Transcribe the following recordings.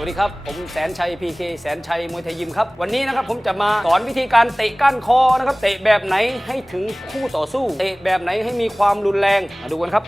วัสดีครับ ผมแสนชัยพีเคแสนชัยมวยไทยยิมครับ วันนี้นะครับผมจะมาสอนวิธีการเตะก้านคอนะครับ เตะแบบไหนให้ถึงคู่ต่อสู้ เตะแบบไหนให้มีความรุนแรง มาดูกันครับ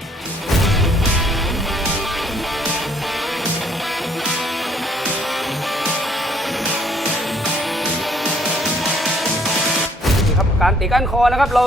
นี่ครับการเตะก้านคอนะครับเรา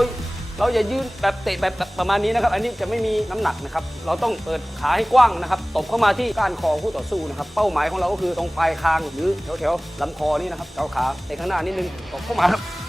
เราอย่ายืนแบบเตะแบบประมาณนี้นะครับ อันนี้จะไม่มีน้ำหนักนะครับ เราต้องเปิดขาให้กว้างนะครับ ตบเข้ามาที่ก้านคอคู่ต่อสู้นะครับ เป้าหมายของเราก็คือตรงปลายคางหรือแถวแถวๆลำคอนี่นะครับ เกาขาเตะข้างหน้านิดนึง ตบเข้ามาครับ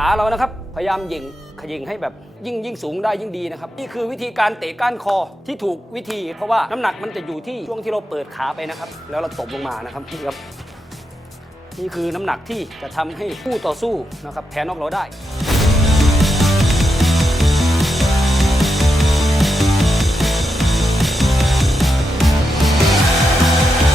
ขาเรานะครับ พยายามหยิ่งขยิงให้แบบยิ่งยิ่งสูงได้ยิ่งดีนะครับ นี่คือวิธีการเตะก้านคอที่ถูกวิธี เพราะว่าน้ำหนักมันจะอยู่ที่ช่วงที่เราเปิดขาไปนะครับ แล้วเราตบลงมานะครับนี่ครับ นี่คือน้ำหนักที่จะทำให้ผู้ต่อสู้นะครับแพ้นอกเราได้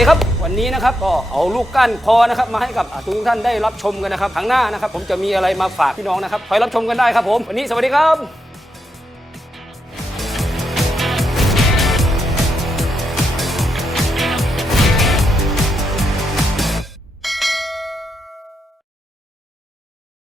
เคครับ วันนี้นะครับก็เอาลูกกั้นพอนะครับมาให้กับทุกท่านได้รับชมกันนะครับครั้งหน้านะครับ ผมจะมีอะไรมาฝากพี่น้องนะครับคอยรับชมกันได้ครับผม วันนี้สวัสดีครับ